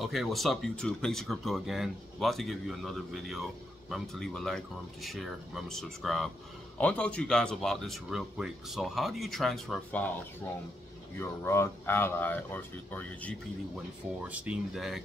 Okay, what's up YouTube? Pacey Crypto again. About to give you another video. Remember to leave a like, remember to share, remember to subscribe. I want to talk to you guys about this real quick. So how do you transfer files from your ROG Ally or your, or your GPD Win 4, Steam Deck,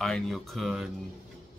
Ayaneo Kun,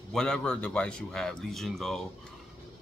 whatever device you have, Legion Go,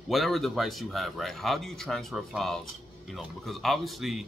whatever device you have, right? How do you transfer files? You know, because obviously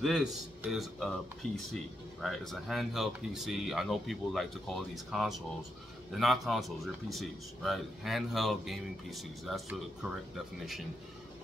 this is a PC, right? It's a handheld PC. I know people like to call these consoles. They're not consoles, they're PCs, right? Handheld gaming PCs. That's the correct definition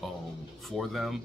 um, for them,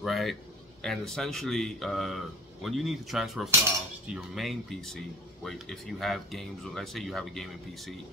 right? And essentially, uh, when you need to transfer files to your main PC, wait, if you have games, let's say you have a gaming PC,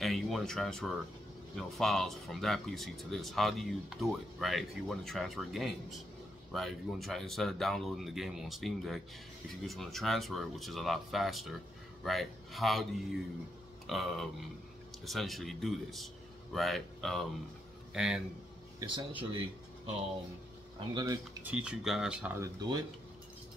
and you want to transfer, you know, files from that PC to this, how do you do it, right? If you want to transfer games, right? If you want to try instead of downloading the game on Steam Deck, if you just want to transfer it, which is a lot faster, right? How do you um, essentially do this, right? Um, and essentially, um, I'm gonna teach you guys how to do it.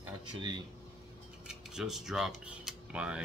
Actually, just dropped my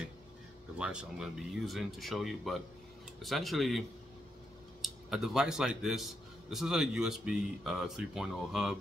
device I'm gonna be using to show you, but essentially, a device like this, this is a USB uh, 3.0 hub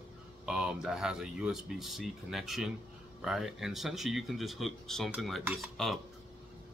um, that has a USB-C connection, right? And essentially you can just hook something like this up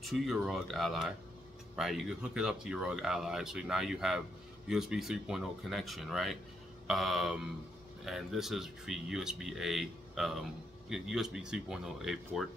to your ROG Ally, right? You can hook it up to your ROG Ally, so now you have USB 3.0 connection, right? Um, and this is for USB-A, um, USB 3.0 A port.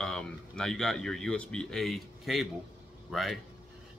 Um, now you got your USB-A cable, right?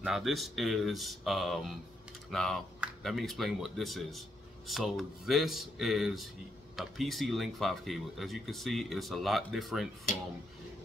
Now this is, um, now let me explain what this is. So this is a PC Link 5 cable. As you can see, it's a lot different from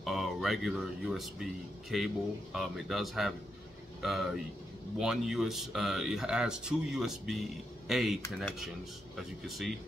a regular USB cable. Um, it does have uh, one US, uh, it has two USB A connections, as you can see,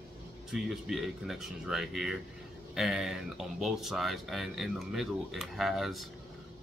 two USB A connections right here, and on both sides, and in the middle it has,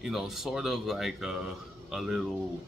you know, sort of like a, a little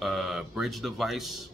uh, bridge device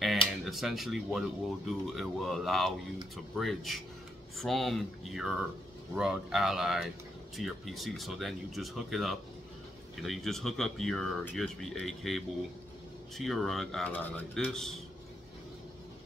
and essentially what it will do it will allow you to bridge from your ROG Ally to your PC so then you just hook it up you know you just hook up your USB-A cable to your ROG Ally like this.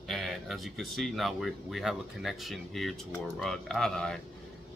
And as you can see now we, we have a connection here to a ROG Ally.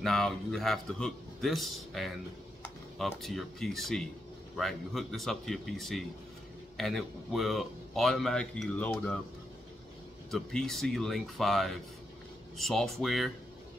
Now you have to hook this end up to your PC right? You hook this up to your PC and it will automatically load up the PC Link 5 software.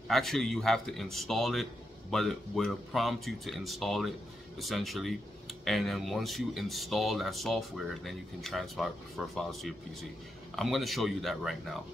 Actually, you have to install it, but it will prompt you to install it essentially. And then once you install that software, then you can transfer files to your PC. I'm going to show you that right now.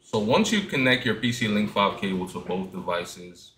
So once you connect your PC Link 5 cable to both devices,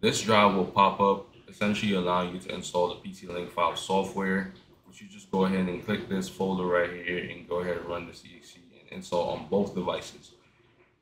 this drive will pop up, essentially allowing you to install the PC Link 5 software but you just go ahead and click this folder right here and go ahead and run the CXC and install on both devices.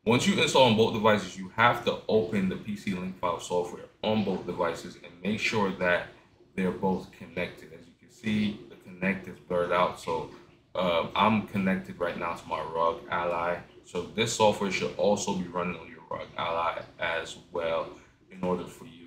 Once you install on both devices, you have to open the PC Link file software on both devices and make sure that they're both connected. As you can see, the connect is blurred out. So uh, I'm connected right now to my ROG Ally. So this software should also be running on your ROG Ally as well in order for you.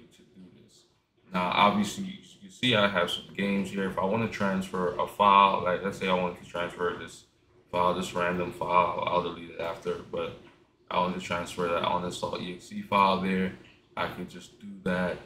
Now, obviously, you see I have some games here. If I want to transfer a file, like let's say I want to transfer this file, this random file, I'll delete it after, but I want to transfer that on install exe file there, I can just do that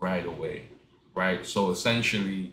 right away, right? So essentially,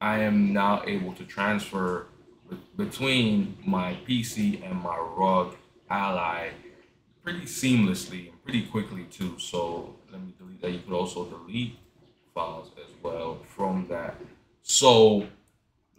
I am now able to transfer between my PC and my ROG Ally pretty seamlessly and pretty quickly too. So let me delete that. You could also delete files as well from that. So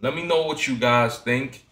let me know what you guys think.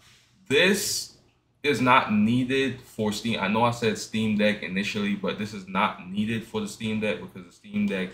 This is not needed for Steam. I know I said Steam Deck initially, but this is not needed for the Steam Deck because the Steam Deck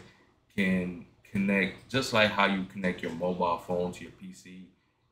can connect just like how you connect your mobile phone to your PC.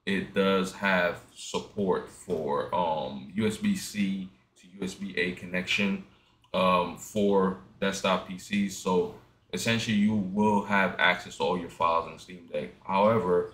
It does have support for um, USB-C to USB-A connection um, for desktop PCs. So essentially you will have access to all your files in Steam Deck. However,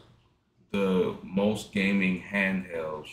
the most gaming handhelds,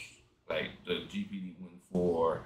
like the GPD Win 4,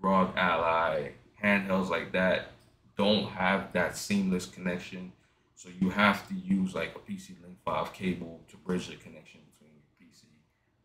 ROG Ally, handhelds like that, don't have that seamless connection. So you have to use like a PC Link 5 cable to bridge the connection between your PC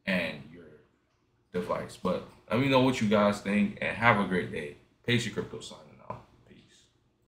and your device. But let me know what you guys think and have a great day. Pacey Crypto signing.